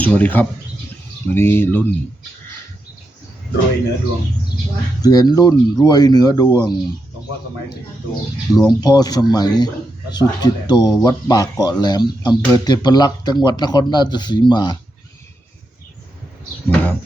สวัสดีครับ วันนี้รุ่นโรยเนื้อดวงเหรียญรุ่นรวยเหนือดวง หลวงพ่อสมัยติดตัวหลวงพ่อสมัย สุจิตโตวัดปากเกาะแหลมอำเภอเทพรักษ์จังหวัดนครราชสีมานะครับ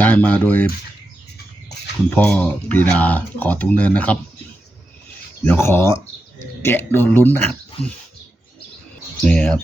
ได้มาโดย คุณพ่อปีดาขอตรงเนินนะครับ เดี๋ยวขอแกะดูลุ้นนะครับนี่ครับ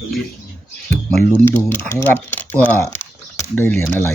มันลุ้นดูนะครับว่าได้เหรียญอะไร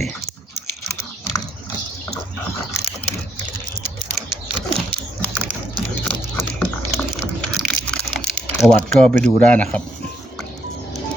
ประวัติก็ไปดูได้นะครับ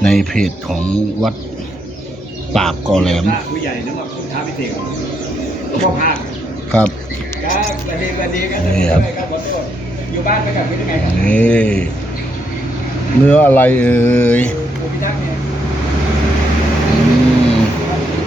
ในเพจของวัดปากกอแหลมพระผู้ใหญ่นึกว่าพุทธพิเศษหลวงพ่อภาคครับครับสวัสดีสวัสดีครับนี่ครับครับข อโทษอยู่บ้านไปกับพี่ได้ไงครับนี่เนื้ออะไรเอ่ยภูพิทักษ์เนี่ยอืม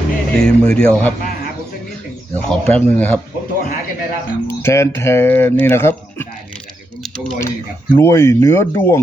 นี่ดีมือเดียวครับ มาหาผมสักนิดหนึ่งเดี๋ยวขอแป๊บนึงนะครับ ผมโทรหาแกไม่รับแทนแทนนี่นะครับ ได้เลยได้เดี๋ยวผมผมรออยู่ครับรวยเนื้อดวง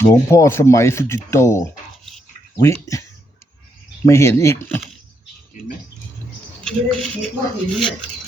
หลวงพ่อสมัยสุจิตโต วิ ไม่เห็นอีก เห็นไหมเดี๋ยวเ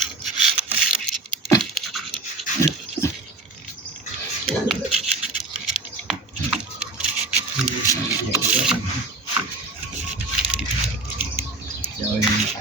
อาอันนี้ไป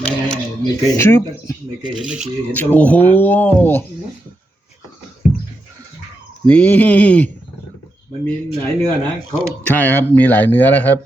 แม่ไม่เคยเห็นชึบไม่เคยเห็นเมื่อกี้เห็นตะลุโอ้โห นี่ มันมีหลายเนื้อนะเขาใช่ครับ มีหลายเนื้อนะครับ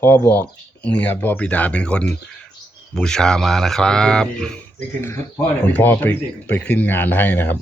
พ่อบอก นี่ครับพ่อปิดาเป็นคนบูชามานะครับ ไปขึ้นพ่อเนี่ยคุณพ่อไปพุทธพิเศษไปขึ้นงานให้นะครับ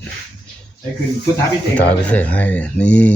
ไปขึ้นพุทธพิเศษตาพิเศษให้ นี่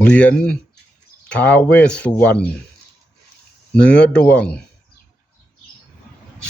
เหรียญท้าวเวสสุวรรณเนื้อดวง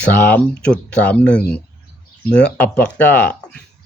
สามจุดสามหนึ่งเนื้ออัปปาก้า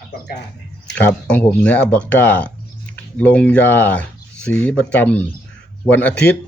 อัปปากาเนี่ยครับของผมเนื้ออัปปาก้า ลงยา สีประจำวันอาทิตย์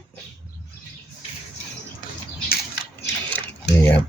นี่ครับ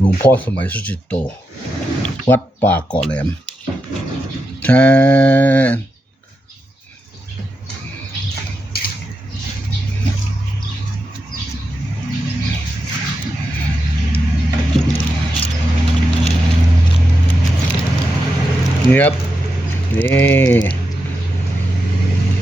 หลวงพ่อสมัยสุจิตโต วัดป่าเกาะแหลมแช่นี่ครับ นี่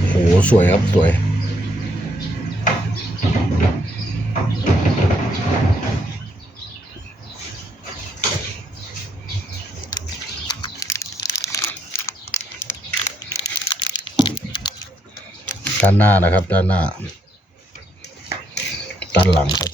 โห สวยครับ สวย ด้านหน้านะครับ ด้านหน้า ด้านหลังครับ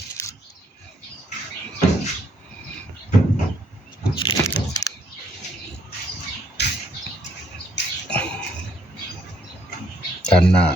ด้านหน้า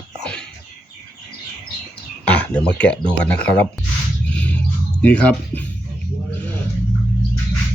อะ เดี๋ยวมาแกะดูกันนะครับ นี่ครับ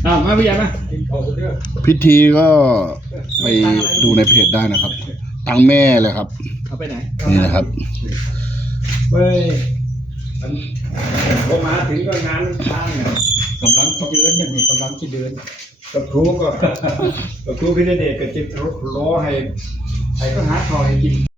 อ้าวมาพี่ใหญ่มากินข้าวเด้อพิธีก็ไปดูในเพจได้นะครับ ตังแม่เลยครับ เอาไปไหนนี่นะครับเว้ยมันพอมาถึงก็งานทางเนี่ยกำลังจะเดินเนี่ยมีกำลังจะเดินกับครูก็กับครูพิเดชก็จะรอให้ให้ก็หาข้าวให้กิน